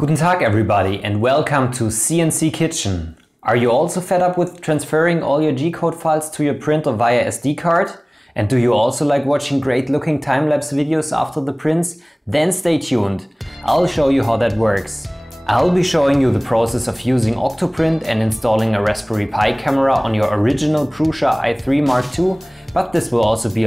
Guten Tag everybody and welcome to CNC Kitchen. Are you also fed up with transferring all your G-code files to your printer via SD card? And do you also like watching great looking time-lapse videos after the prints? Then stay tuned. I'll show you how that works. I'll be showing you the process of using Octoprint and installing a Raspberry Pi camera on your original Prusa i3 Mark II, but this will also be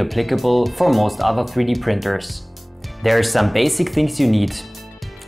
applicable for most other 3D printers. There are some basic things you need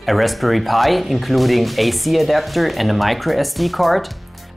a Raspberry Pi including AC adapter and a micro SD card.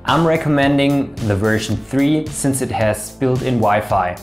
I'm recommending the version 3 since it has built-in Wi-Fi.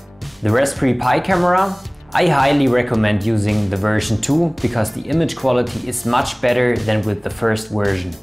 The Raspberry Pi camera, I highly recommend using the version 2 because the image quality is much better than with the first version.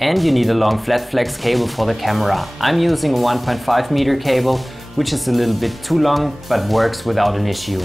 And you need a long flat flex cable for the camera. I'm using a 1.5 meter cable, which is a little bit too long, but works without an issue.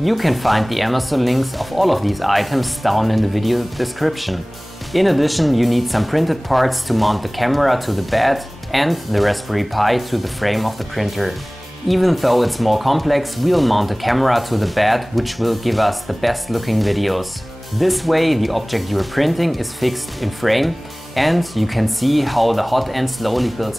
You can find the Amazon links of all of these items down in the video description. In addition, you need some printed parts to mount the camera to the bed and the Raspberry Pi to the frame of the printer. Even though it's more complex, we'll mount the camera to the bed, which will give us the best looking videos. This way the object you're printing is fixed in frame and you can see how the hot end slowly builds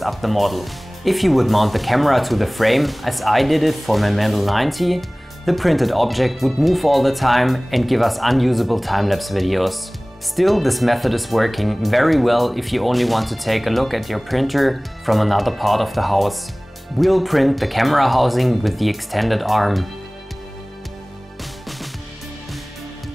up the model. If you would mount the camera to the frame, as I did it for my Mendel 90, the printed object would move all the time and give us unusable time-lapse videos. Still, this method is working very well if you only want to take a look at your printer from another part of the house. We'll print the camera housing with the extended arm.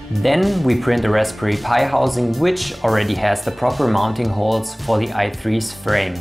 Then we print the Raspberry Pi housing which already has the proper mounting holes for the i3's frame.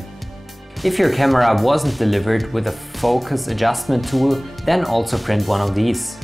If your camera wasn't delivered with a focus adjustment tool, then also print one of these.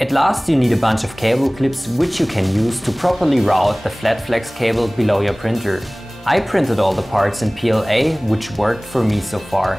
At last you need a bunch of cable clips which you can use to properly route the flat flex cable below your printer. I printed all the parts in PLA which worked for me so far.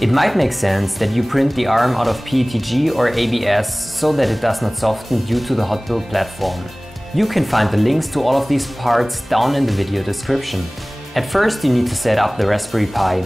It might make sense that you print the arm out of PETG or ABS so that it does not soften due to the hot build platform. You can find the links to all of these parts down in the video description. At first you need to set up the Raspberry Pi.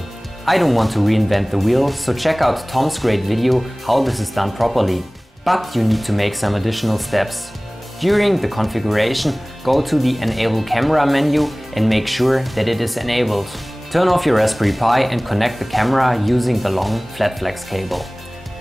I don't want to reinvent the wheel, so check out Tom's great video how this is done properly. But you need to make some additional steps. During the configuration, go to the Enable Camera menu and make sure that it is enabled. Turn off your Raspberry Pi and connect the camera using the long flat flex cable.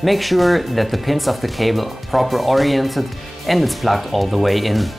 Make sure that the pins of the cable are proper oriented and it's plugged all the way in.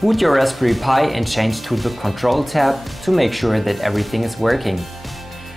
Boot your Raspberry Pi and change to the Control tab to make sure that everything is working.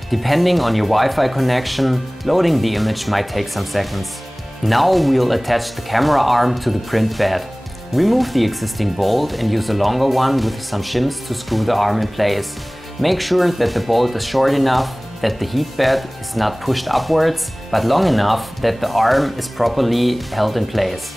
Depending on your Wi-Fi connection, loading the image might take some seconds. Now we'll attach the camera arm to the print bed. Remove the existing bolt and use a longer one with some shims to screw the arm in place. Make sure that the bolt is short enough that the heat bed is not pushed upwards, but long enough that the arm is properly held in place.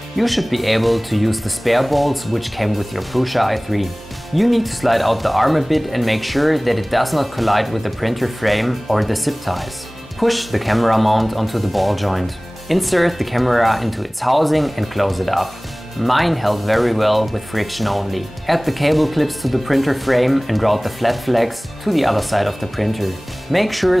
You should be able to use the spare bolts which came with your Prusa i3. You need to slide out the arm a bit and make sure that it does not collide with the printer frame or the zip ties. Push the camera mount onto the ball joint. Insert the camera into its housing and close it up. Mine held very well with friction only. Add the cable clips to the printer frame and route the flat flex to the other side of the printer. Make sure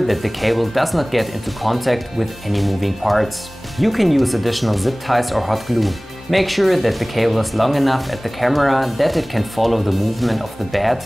that the cable does not get into contact with any moving parts. You can use additional zip ties or hot glue. Make sure that the cable is long enough at the camera that it can follow the movement of the bed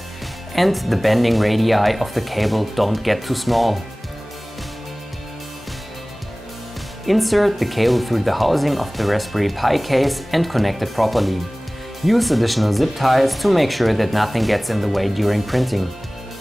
and the bending radii of the cable don't get too small. Insert the cable through the housing of the Raspberry Pi case and connect it properly. Use additional zip ties to make sure that nothing gets in the way during printing.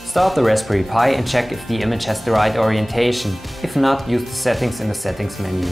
Start the Raspberry Pi and check if the image has the right orientation. If not, use the settings in the settings menu.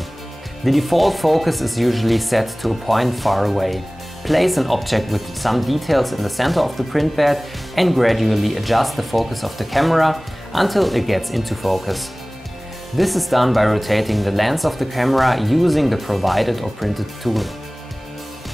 The default focus is usually set to a point far away. Place an object with some details in the center of the print bed and gradually adjust the focus of the camera until it gets into focus. This is done by rotating the lens of the camera using the provided or printed tool.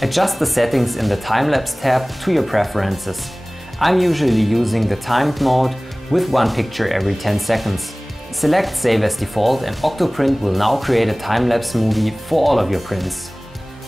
Adjust the settings in the time-lapse tab to your preferences. I'm usually using the timed mode with one picture every 10 seconds. Select Save as Default and Octoprint will now create a time-lapse movie for all of your prints.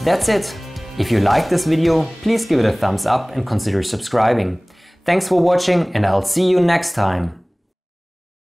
That's it! If you liked this video, please give it a thumbs up and consider subscribing. Thanks for watching and I'll see you next time!